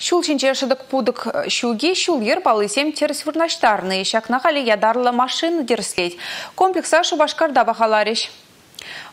Шул чинче шыдық пудық шуге шул ер балысем терс вырнаштарны. Шакна халі ядарлы машины дерслеть. Комплекса шубашкарда бахалариш.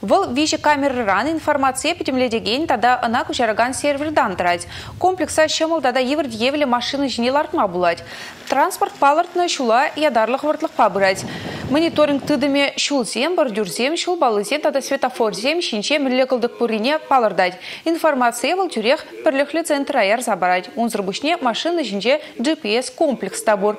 Выл вижі камерыран информация петемледеген тада ына күшараган сервердан тұрады. Комплекса шымыл тада евір евілі машины жіне лартма бұлады. Транспорт палыртны шула ядарлық выртлық пабырады. Мониторинг тыдыме шулсем, бордюрсем, шул балысен тада светофорсем, шинче міллекілдік пұрине палырдайды. Информация выл тюрех бірліхлі центр аяр забарады. Унзырбушне машины жінже GPS комплекс табур.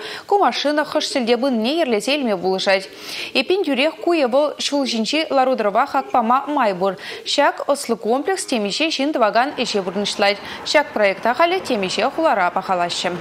Ку машина хыш сілдебін не ерлеселме бұлышады. Епен тюрех куе бұл шул жінче ларудырва хакпама майбур. Шак ослы комплекс темеше жин ваган еше бұрнышлайды. Шак проекта халі темеше хулара пахалашы.